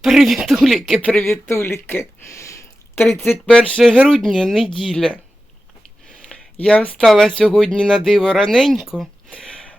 Привітуліки, привітуліки. 31 грудня, неділя. Я встала сьогодні на диво раненько,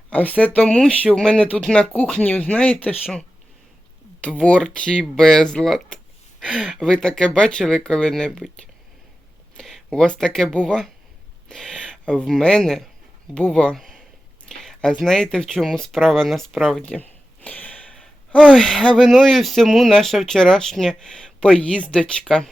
а все тому, що в мене тут на кухні, знаєте що? Творчий безлад. Ви таке бачили коли-небудь? У вас таке бува? В мене бува. А знаєте, в чому справа насправді? Ой, а виною всьому наша вчорашня поїздочка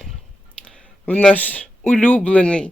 в наш улюблений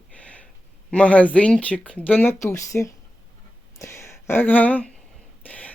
магазинчик до Натусі. Ага.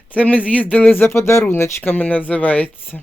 Це ми з'їздили за подаруночками, називається.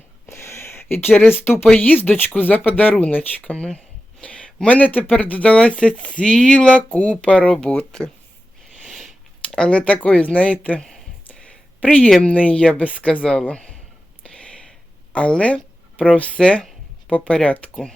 І через ту поїздочку за подаруночками. В мене тепер додалася ціла купа роботи. Але такої, знаєте, приємної, я би сказала. Але про все по порядку.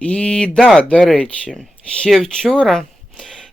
І да, до речі, ще вчора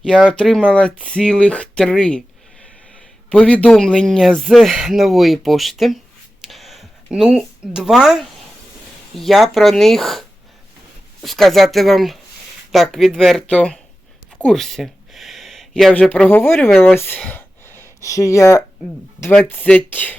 я отримала цілих три повідомлення з нової пошти. Ну, два я про них сказати вам так відверто в курсі. Я вже проговорювалась, що я 20.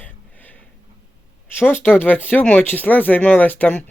6-27 числа займалась там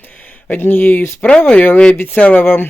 однією справою, але обіцяла вам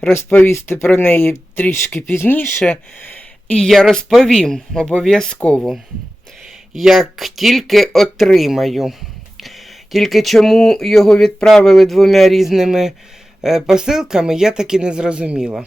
розповісти про неї трішки пізніше. І я розповім обов'язково, як тільки отримаю. Тільки чому його відправили двома різними е, посилками, я так і не зрозуміла.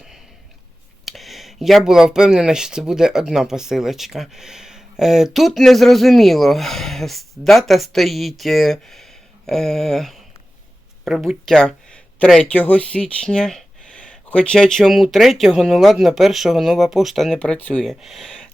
Я була впевнена, що це буде одна посилочка. Е, Тут незрозуміло. С- Дата стоїть е, прибуття 3 січня. Хоча чому 3, ну ладно, 1 нова пошта не працює.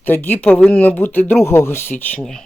Тоді повинно бути 2 січня.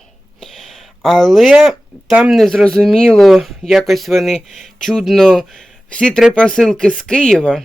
Але там незрозуміло, якось вони чудно. Всі три посилки з Києва.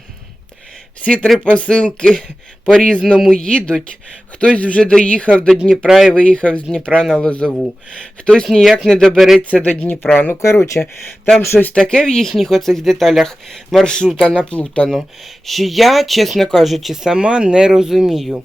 Всі три посилки по-різному їдуть. Хтось вже доїхав до Дніпра і виїхав з Дніпра на Лозову. Хтось ніяк не добереться до Дніпра. Ну, коротше, там щось таке в їхніх оцих деталях маршрута наплутано, що я, чесно кажучи, сама не розумію.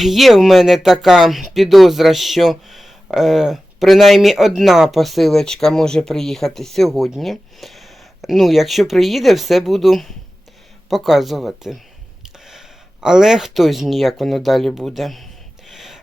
Є в мене така підозра, що е, принаймні одна посилочка може приїхати сьогодні. Ну, якщо приїде, все буду показувати. Але хто з ніяк воно далі буде.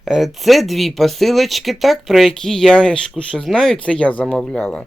Е, Це дві посилочки, так, про які я що знаю, це я замовляла.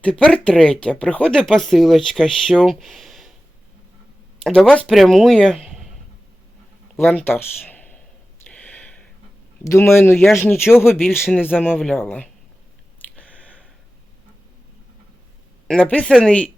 Тепер третя. Приходить посилочка, що до вас прямує вантаж. Думаю, ну я ж нічого більше не замовляла. Написаний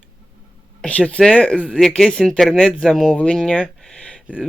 що це якесь інтернет-замовлення,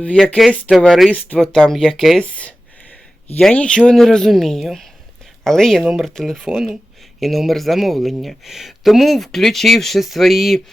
якесь товариство там якесь. Я нічого не розумію. Але є номер телефону і номер замовлення. Тому, включивши свої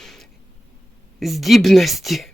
здібності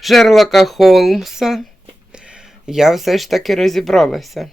Шерлока Холмса, я все ж таки розібралася.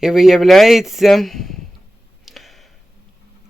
І виявляється,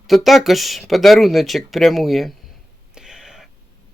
то також подаруночок прямує.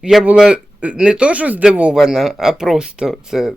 Я була не то, що здивована, а просто це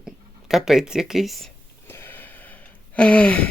капець якийсь.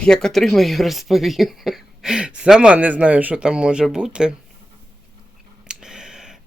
Як отримаю, розповім. Сама не знаю, що там може бути.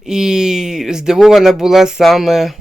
І здивована була саме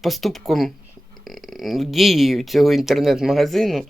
поступком, дією цього інтернет-магазину.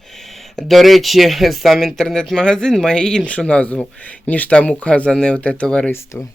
До речі, сам інтернет-магазин має іншу назву, ніж там указане оте товариство.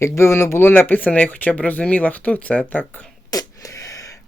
Якби воно було написано, я хоча б розуміла, хто це, а так.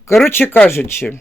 Коротше кажучи,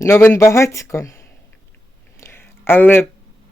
новин багацько, але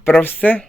про все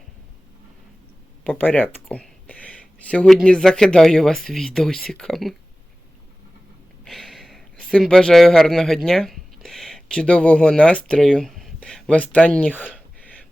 по порядку. Сьогодні закидаю вас відосиками. Всім бажаю гарного дня, чудового настрою в останніх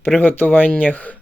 приготуваннях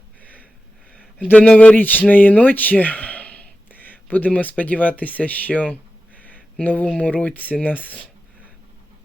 до новорічної ночі. Будемо сподіватися, що в новому році нас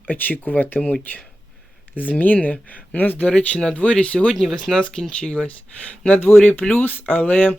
очікуватимуть зміни. У нас, до речі, на дворі сьогодні весна скінчилась. На дворі плюс, але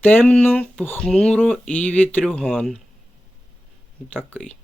темно, похмуро і вітрюган. Такий.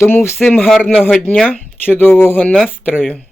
Тому всім гарного дня, чудового настрою.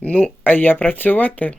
Ну, а я працювати.